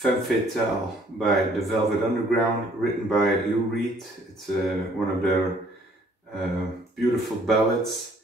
Femme Fatale by The Velvet Underground, written by Lou Reed. It's uh, one of their uh, beautiful ballads.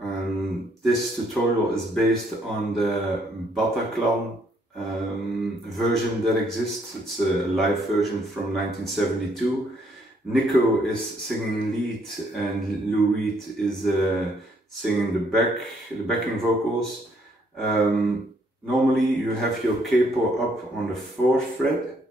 Um, this tutorial is based on the Bataclan um, version that exists. It's a live version from 1972. Nico is singing lead and Lou Reed is uh, singing the back, the backing vocals. Um, normally you have your capo up on the fourth fret,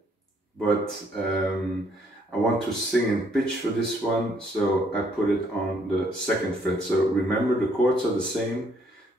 but um, I want to sing in pitch for this one, so I put it on the second fret. So remember the chords are the same,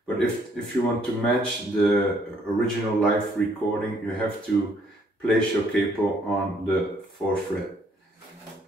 but if, if you want to match the original live recording, you have to place your capo on the fourth fret.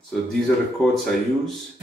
So these are the chords I use.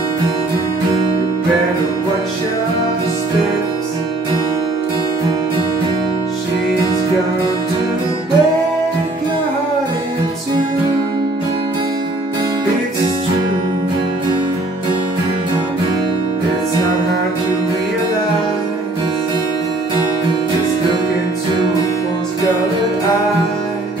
dotted eyes.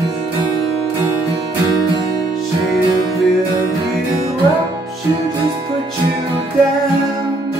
She'll build you up, she'll just put you down.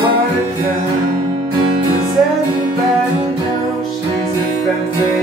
What a clown Does anybody know she's a fantasy?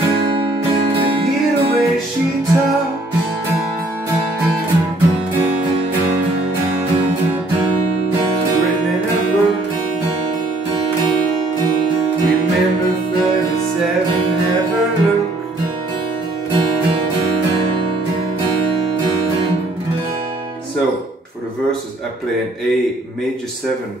Play an A major 7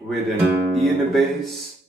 with an E in the bass.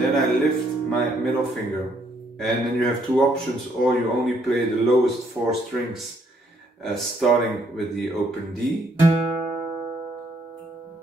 Then I lift my middle finger. And then you have two options, or you only play the lowest four strings, uh, starting with the open D,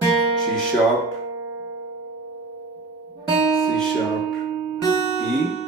G sharp, C sharp, E,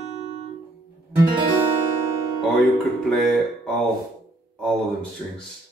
you could play all all of them strings.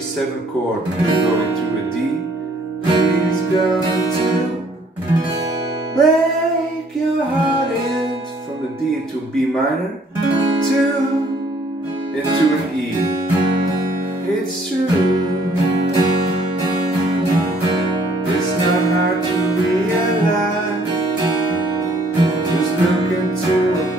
G7 chord going through a D. Please go to break your heart in from the D into a B minor, to into an E. It's true.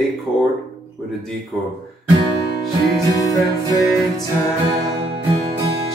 A chord with a D chord She's a femme fatale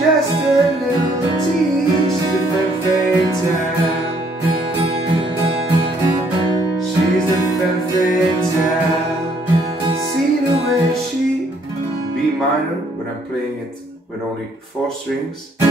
just a little tease, she's a femme fatale. She's a femme fatale. See the way she B minor, but I'm playing it with only four strings. Hear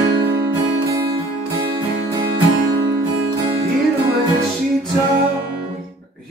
the way she talks.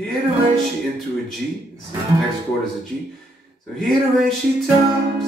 She into a G. So the next chord is a G. So hear the way she talks.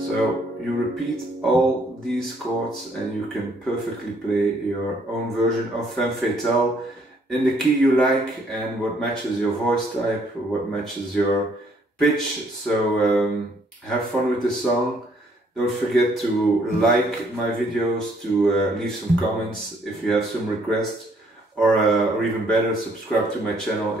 So you repeat all these chords and you can perfectly play your own version of Femme Fatale in the key you like and what matches your voice type, what matches your pitch. So um, have fun with the song. Don't forget to like my videos, to uh, leave some comments if you have some requests, or, uh, or even better, subscribe to my channel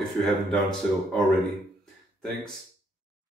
if you haven't done so already. Thanks.